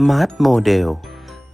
Smart Model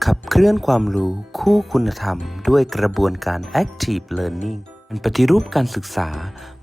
ขับเคลื่อนความรู้คู่คุณธรรม ด้วยกระบวนการ Active Learning เป็นปฏิรูปการศึกษา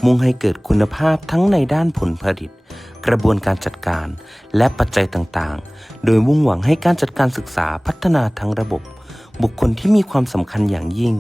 มุ่งให้เกิดคุณภาพทั้งในด้านผลผลิต กระบวนการจัดการ และปัจจัยต่างๆ โดยมุ่งหวังให้การจัดการศึกษาพัฒนาทั้งระบบ บุคคลที่มีความสำคัญอย่างยิ่ง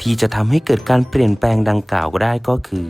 ที่จะทำให้เกิดการเปลี่ยนแปลงดังกล่าวได้ก็คือ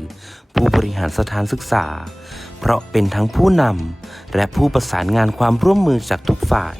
ผู้บริหารสถานศึกษา เพราะเป็นทั้งผู้นำและผู้ประสานงานความร่วมมือจากทุกฝ่าย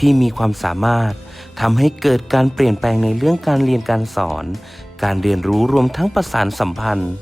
ที่มีความสามารถทำให้เกิดการเปลี่ยนแปลงในเรื่องการเรียนการสอน การเรียนรู้รวมทั้งประสานสัมพันธ์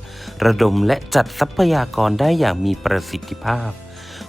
ระดมและจัดทรัพยากรได้อย่างมีประสิทธิภาพ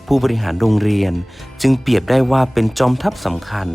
ผู้บริหารโรงเรียนจึงเปรียบได้ว่าเป็นจอมทัพสำคัญ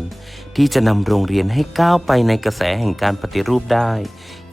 ที่จะนำโรงเรียนให้ก้าวไปในกระแสแห่งการปฏิรูปได้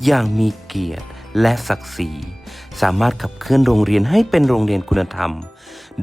อย่างมีเกียรติและศักดิ์ศรี สามารถขับเคลื่อนโรงเรียนให้เป็นโรงเรียนคุณธรรม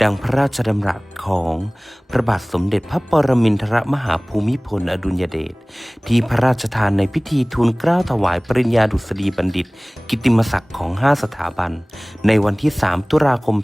ดังพระราชดำรัสของพระบาทสมเด็จพระปรมินทรมหาภูมิพลอดุลยเดชที่พระราชทานในพิธีทูลเกล้าถวายปริญญาดุษฎีบัณฑิต กิตติมศักดิ์ของ 5 สถาบัน ในวันที่ 3 ตุลาคม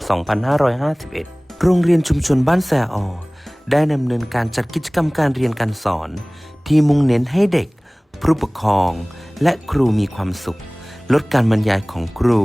2551 โรงเรียนชุมชนบ้านแซออได้ดำเนินการจัดกิจกรรมการเรียนการสอน ที่มุ่งเน้นให้เด็ก ผู้ปกครอง และครูมีความสุข ลดการบรรยายของครู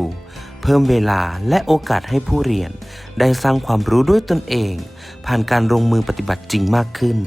เพิ่มเวลาและโอกาสให้ผู้เรียน ได้สร้างความรู้ด้วยตนเอง ผ่านการลงมือปฏิบัติจริงมากขึ้น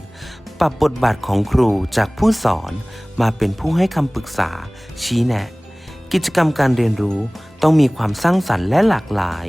ปรับบทบาทของครูจากผู้สอนมาเป็นผู้ให้คำปรึกษา ชี้แนะ กิจกรรมการเรียนรู้ต้องมีความสร้างสรรค์และหลากหลาย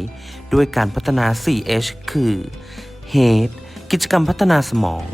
ด้วยการพัฒนา 4H คือ Head กิจกรรมพัฒนาสมอง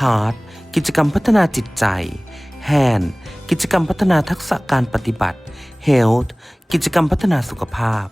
Heart กิจกรรมพัฒนาจิตใจ Hand กิจกรรมพัฒนาทักษะการปฏิบัติ Health กิจกรรมพัฒนาสุขภาพ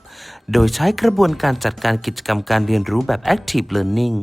โดยใช้กระบวนการจัดการกิจกรรมการเรียนรู้แบบ Active Learning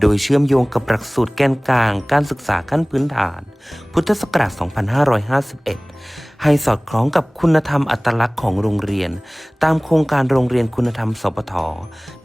โดยเชื่อมโยงกับหลักสูตรแกนกลาง การศึกษาขั้นพื้นฐาน พุทธศักราช 2551 ให้สอดคล้องกับคุณธรรมอัตลักษณ์ของโรงเรียน ตามโครงการโรงเรียนคุณธรรม สปท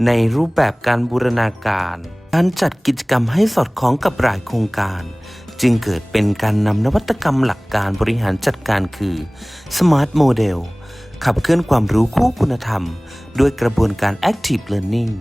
ในรูปแบบการบูรณาการ การจัดกิจกรรมให้สอดคล้องกับรายโครงการ จึงเกิดเป็นการนำนวัตกรรมหลักการบริหารจัดการคือ Smart Model ขับเคลื่อนความรู้คู่คุณธรรม ด้วยกระบวนการ Active Learning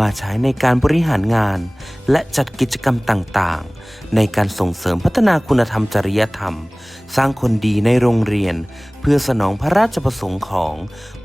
มาใช้ในการบริหารงาน และจัดกิจกรรมต่างๆ ในการส่งเสริมพัฒนาคุณธรรมจริยธรรม สร้างคนดีในโรงเรียน เพื่อสนองพระราชประสงค์ของ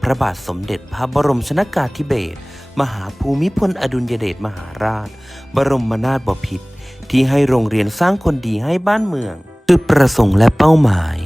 พระบาทสมเด็จพระบรมชนากาธิเบศรมหาภูมิพลอดุลยเดชมหาราช บรมนาถบพิตร ที่ให้โรงเรียนสร้างคนดีให้บ้านเมือง จุดประสงค์และเป้าหมาย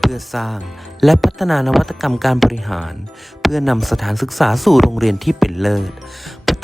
เพื่อสร้างและพัฒนานวัตกรรมการบริหาร เพื่อนำสถานศึกษาสู่โรงเรียนที่เป็นเลิศ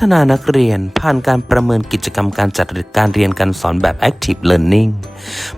ฒนานักเรียนผ่านการประเมินกิจกรรมการจัดการเรียนการสอนแบบ Active Learning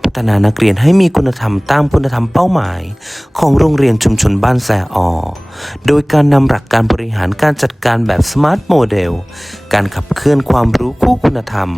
พัฒนานักเรียนให้มีคุณธรรมตามคุณธรรมเป้าหมาย ของโรงเรียนชุมชนบ้านแซออ โดยการนำหลักการบริหารการจัดการแบบ Smart Model การขับเคลื่อนความรู้คู่คุณธรรม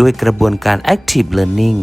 ด้วยกระบวนการ Active Learning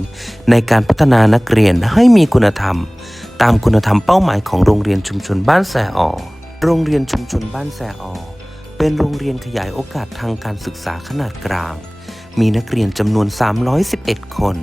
ในการพัฒนานักเรียนให้มีคุณธรรม ตามคุณธรรมเป้าหมายของโรงเรียนชุมชนบ้านแซออ โรงเรียนชุมชนบ้านแซออ เป็นโรงเรียนขยายโอกาสทางการศึกษาขนาดกลาง มีนักเรียนจำนวน 311 คน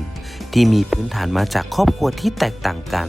ที่มีพื้นฐานมาจากครอบครัวที่แตกต่างกัน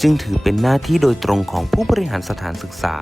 จึงถือเป็นหน้าที่โดยตรงของผู้บริหารสถานศึกษา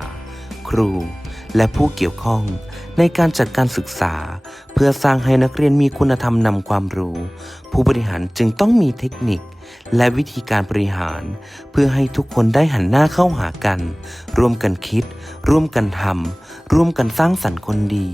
ครู และผู้เกี่ยวข้อง ในการจัดการศึกษา เพื่อสร้างให้นักเรียนมีคุณธรรมนำความรู้ ผู้บริหารจึงต้องมีเทคนิคและวิธีการบริหาร เพื่อให้ทุกคนได้หันหน้าเข้าหากัน ร่วมกันคิด ร่วมกันทำ ร่วมกันสร้างสรรค์คนดี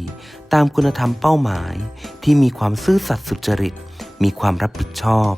ตามคุณธรรมเป้าหมาย ที่มีความซื่อสัตย์สุจริต มีความรับผิดชอบ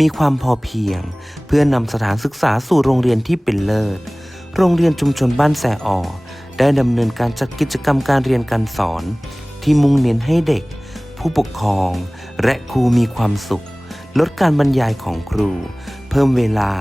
มีความพอเพียง เพื่อนำสถานศึกษาสู่โรงเรียนที่เป็นเลิศ โรงเรียนชุมชนบ้านแสออได้ดำเนินการจัดกิจกรรมการเรียนการสอน ที่มุ่งเน้นให้เด็ก ผู้ปกครอง และครูมีความสุข ลดการบรรยายของครู เพิ่มเวลา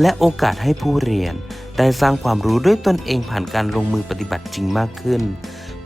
และโอกาสให้ผู้เรียน ได้สร้างความรู้ด้วยตนเองผ่านการลงมือปฏิบัติจริงมากขึ้น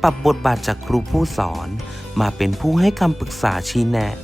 ปรับบทบาทจากครูผู้สอน มาเป็นผู้ให้คำปรึกษาชี้แนะ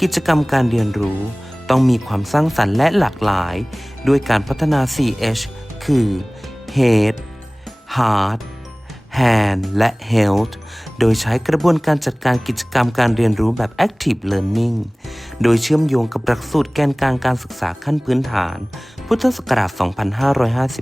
กิจกรรมการเรียนรู้ ต้องมีความสร้างสรรค์และหลากหลาย ด้วยการพัฒนา 4H คือ Head Heart Hand และ Health โดยใช้กระบวนการจัดการกิจกรรมการเรียนรู้แบบ Active Learning โดยเชื่อมโยงกับหลักสูตรแกนกลางการศึกษาขั้นพื้นฐาน พุทธศักราช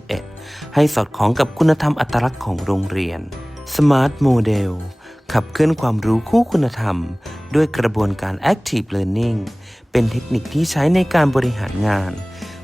2551 ให้สอดคล้องกับคุณธรรมอัตลักษณ์ของโรงเรียน Smart Model ขับเคลื่อนความรู้คู่คุณธรรม ด้วยกระบวนการ Active Learning เป็นเทคนิคที่ใช้ในการบริหารงาน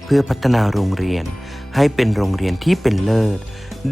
เพื่อพัฒนาโรงเรียน ให้เป็นโรงเรียนที่เป็นเลิศ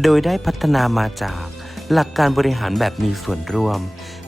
โดยได้พัฒนามาจากหลักการบริหารแบบมีส่วนร่วม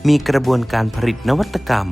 มีกระบวนการผลิตนวัตกรรม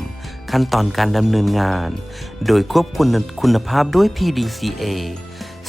ขั้นตอนการดำเนินงาน โดยควบคุมคุณภาพด้วย PDCA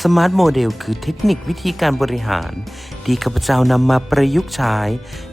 Smart Model คือเทคนิควิธีการบริหาร ที่ข้าพเจ้านำมาประยุกต์ใช้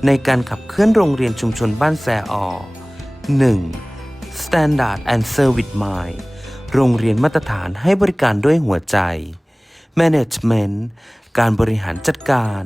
ในการขับเคลื่อนโรงเรียนชุมชนบ้านแซออ 1. Standard and Service Mind โรงเรียนมาตรฐานให้บริการด้วยหัวใจ Management การบริหารจัดการ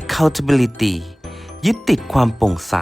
accountability ยึดติดความโปร่งใส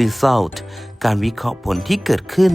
result การวิเคราะห์ผลที่เกิดขึ้น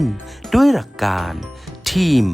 ด้วยหลักการ team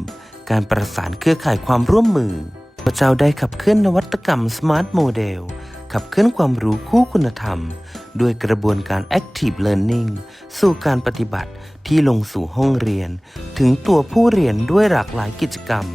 การประสานเครือข่ายความร่วมมือ พระเจ้าได้ขับเคลื่อนนวัตกรรม Smart Model ขับเคลื่อนความรู้คู่คุณธรรม ด้วยกระบวนการ Active Learning สู่การปฏิบัติที่ลงสู่ห้องเรียน ถึงตัวผู้เรียนด้วยหลากหลายกิจกรรม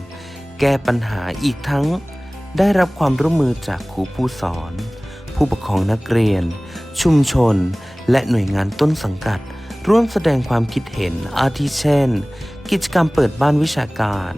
แก้ปัญหาอีกทั้ง ได้รับความร่วมมือจากครูผู้สอน ผู้ปกครองนักเรียน ชุมชน และหน่วยงานต้นสังกัด ร่วมแสดงความคิดเห็นอาทิเช่น กิจกรรมเปิดบ้านวิชาการ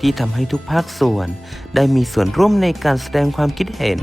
ที่ทำให้ทุกภาคส่วน ได้มีส่วนร่วมในการแสดงความคิดเห็น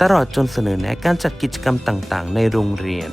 ตลอดจนเสนอแนะการจัดกิจกรรมต่างๆ ในโรงเรียน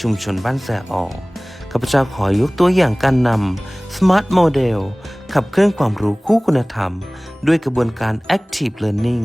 ชุมชนบ้านแสออ ข้าพเจ้าขอยกตัวอย่างการนำ Smart Model ขับเคลื่อนความรู้คู่คุณธรรม ด้วยกระบวนการ Active Learning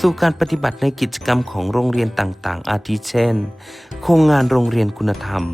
สู่การปฏิบัติในกิจกรรมของโรงเรียนต่างๆ อาทิเช่น โครงงานโรงเรียนคุณธรรม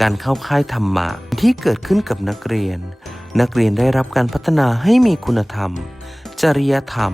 การเข้าค่ายธรรมะที่เกิดขึ้นกับนักเรียน นักเรียนได้รับการพัฒนาให้มีคุณธรรม จริยธรรม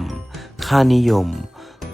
ค่านิยม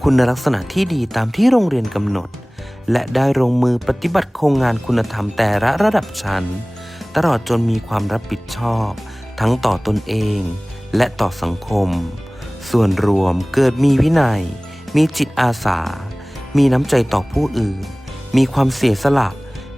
คุณลักษณะที่ดีตามที่โรงเรียนกำหนดและได้ลงมือปฏิบัติโครงงานคุณธรรมแต่ละระดับชั้น ตลอดจนมีความรับผิดชอบ ทั้งต่อตนเอง และต่อสังคม ส่วนรวมเกิดมีวินัย มีจิตอาสา มีน้ำใจต่อผู้อื่น มีความเสียสละ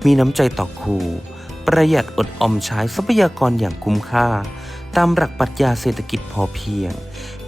มีน้ำใจต่อครูประหยัดอดออมใช้ทรัพยากรอย่างคุ้มค่า ตามหลักปรัชญาเศรษฐกิจพอเพียง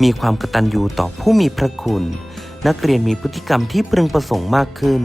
มีความกตัญญูต่อผู้มีพระคุณ นักเรียนมีพฤติกรรมที่พึงประสงค์มากขึ้น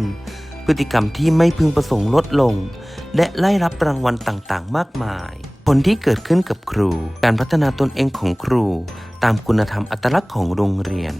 พฤติกรรมที่ไม่พึงประสงค์ลดลง และไล่รับรางวัลต่างๆ มากมาย ผลที่เกิดขึ้นกับครู การพัฒนาตนเองของครู ตามคุณธรรมอัตลักษณ์ของโรงเรียน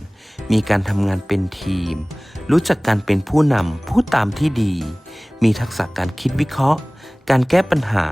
มีการทำงานเป็นทีม รู้จักการเป็นผู้นำผู้ตามที่ดี มีทักษะการคิดวิเคราะห์ การแก้ปัญหา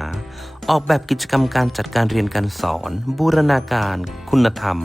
ออกแบบกิจกรรมการจัดการเรียนการสอน บูรณาการ คุณธรรม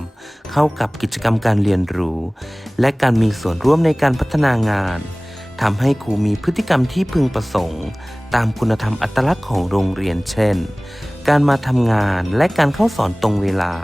เข้ากับกิจกรรมการเรียนรู้ และการมีส่วนร่วมในการพัฒนางานทำให้ครูมีพฤติกรรมที่พึงประสงค์ ตามคุณธรรมอัตลักษณ์ของโรงเรียนเช่น การมาทำงานและการเข้าสอนตรงเวลา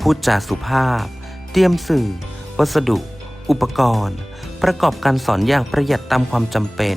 พูดจาสุภาพ เตรียมสื่อ วัสดุ อุปกรณ์ ประกอบการสอนอย่างประหยัดตามความจำเป็น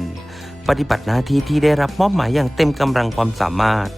ปฏิบัติหน้าที่ที่ได้รับมอบหมายอย่างเต็มกำลังความสามารถ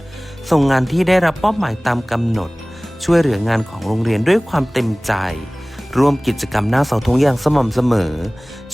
ส่งงานที่ได้รับมอบหมายตามกำหนด ช่วยเหลืองานของโรงเรียนด้วยความเต็มใจ ร่วมกิจกรรมหน้าเสาธงอย่างสม่ำเสมอ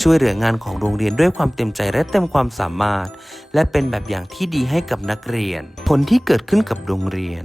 ช่วยเหลืองานของโรงเรียนด้วยความเต็มใจและเต็มความสามารถ และเป็นแบบอย่างที่ดีให้กับนักเรียน ผลที่เกิดขึ้นกับโรงเรียน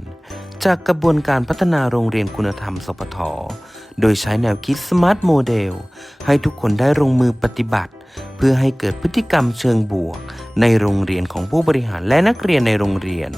จากกระบวนการพัฒนาโรงเรียนคุณธรรมสปทโดยใช้แนวคิด Smart Model ให้ทุกคนได้ลงมือปฏิบัติ เพื่อให้เกิดพฤติกรรมเชิงบวก ในโรงเรียนของผู้บริหารและนักเรียนในโรงเรียน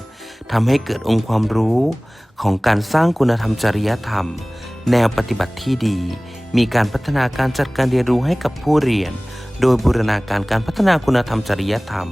ทำให้เกิดองค์ความรู้ของการสร้างคุณธรรมจริยธรรม แนวปฏิบัติที่ดี มีการพัฒนาการจัดการเรียนรู้ให้กับผู้เรียน โดยบูรณาการการพัฒนาคุณธรรมจริยธรรม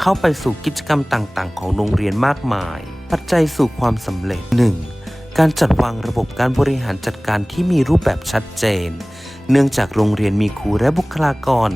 เข้าไปสู่กิจกรรมต่างๆ ของโรงเรียนมากมาย ปัจจัยสู่ความสำเร็จ 1. การจัดวางระบบการบริหารจัดการที่มีรูปแบบชัดเจน เนื่องจากโรงเรียนมีครูและบุคลากร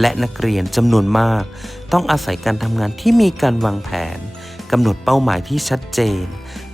และนักเรียนจำนวนมาก ต้องอาศัยการทำงานที่มีการวางแผน กำหนดเป้าหมายที่ชัดเจน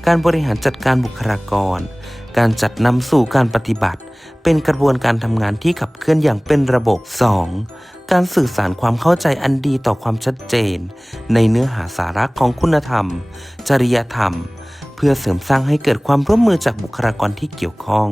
การบริหารจัดการบุคลากร การจัดนำสู่การปฏิบัติ เป็นกระบวนการทำงานที่ขับเคลื่อนอย่างเป็นระบบ 2. การสื่อสารความเข้าใจอันดีต่อความชัดเจน ในเนื้อหาสาระของคุณธรรม จริยธรรม เพื่อเสริมสร้างให้เกิดความร่วมมือจากบุคลากรที่เกี่ยวข้อง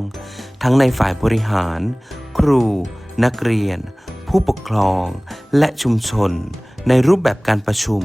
ทั้งในฝ่ายบริหาร ครู นักเรียน ผู้ปกครอง และชุมชน ในรูปแบบการประชุม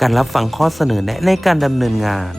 การรับฟังข้อเสนอแนะในการดำเนินงาน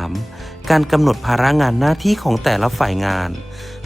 3. การกำหนดภาระงานหน้าที่ของแต่ละฝ่ายงาน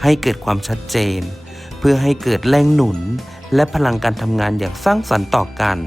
ให้เกิดความชัดเจน เพื่อให้เกิดแรงหนุน และพลังการทำงานอย่างสร้างสรรค์ต่อกัน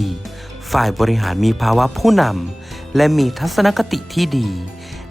4. ฝ่ายบริหารมีภาวะผู้นำและมีทัศนคติที่ดี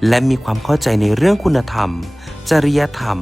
และมีความเข้าใจในเรื่องคุณธรรม จริยธรรม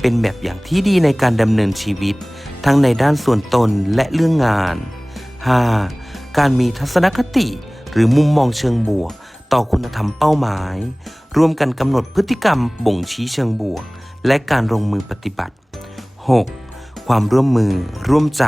เป็นแบบอย่างที่ดีในการดำเนินชีวิต ทั้งในด้านส่วนตนและเรื่องงาน 5. การมีทัศนคติ หรือมุมมองเชิงบวก ต่อคุณธรรมเป้าหมาย ร่วมกันกำหนดพฤติกรรมบ่งชี้เชิงบวก และการลงมือปฏิบัติ 6. ความร่วมมือ ร่วมใจ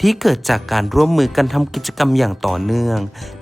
ที่เกิดจากการร่วมมือกันทำกิจกรรมอย่างต่อเนื่อง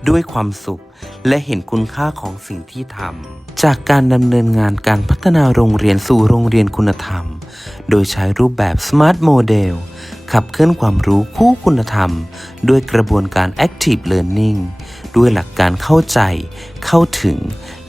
ด้วยความสุข และเห็นคุณค่าของสิ่งที่ทำจากการดำเนินงานการพัฒนาโรงเรียนสู่โรงเรียนคุณธรรม โดยใช้รูปแบบ Smart Model ขับเคลื่อนความรู้คู่คุณธรรม ด้วยกระบวนการ Active Learning ด้วยหลักการเข้าใจ เข้าถึง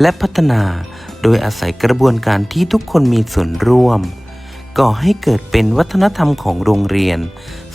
และพัฒนา โดยอาศัยกระบวนการที่ทุกคนมีส่วนร่วม ก่อให้เกิดเป็นวัฒนธรรมของโรงเรียน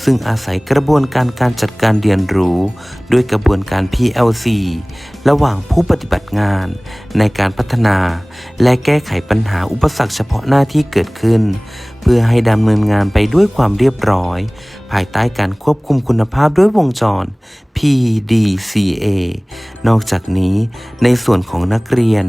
ซึ่งอาศัยกระบวนการการจัดการเรียนรู้ ด้วยกระบวนการ PLC ระหว่างผู้ปฏิบัติงาน ในการพัฒนา และแก้ไขปัญหาอุปสรรคเฉพาะหน้าที่เกิดขึ้น เพื่อให้ดำเนินงานไปด้วยความเรียบร้อย ภายใต้การควบคุมคุณภาพด้วยวงจร PDCA นอกจากนี้ในส่วนของนักเรียน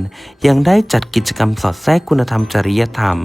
ยังได้จัดกิจกรรมสอดแทรกคุณธรรมจริยธรรม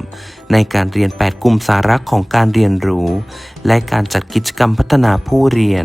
ในการเรียน 8 กลุ่มสาระของการเรียนรู้ และการจัดกิจกรรมพัฒนาผู้เรียน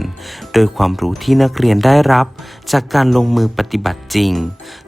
โดยความรู้ที่นักเรียนได้รับ จากการลงมือปฏิบัติจริง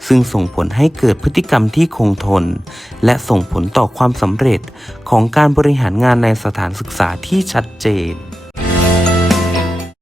ซึ่งส่งผลให้เกิดพฤติกรรมที่คงทน และส่งผลต่อความสำเร็จของการบริหารงานในสถานศึกษาที่ชัดเจน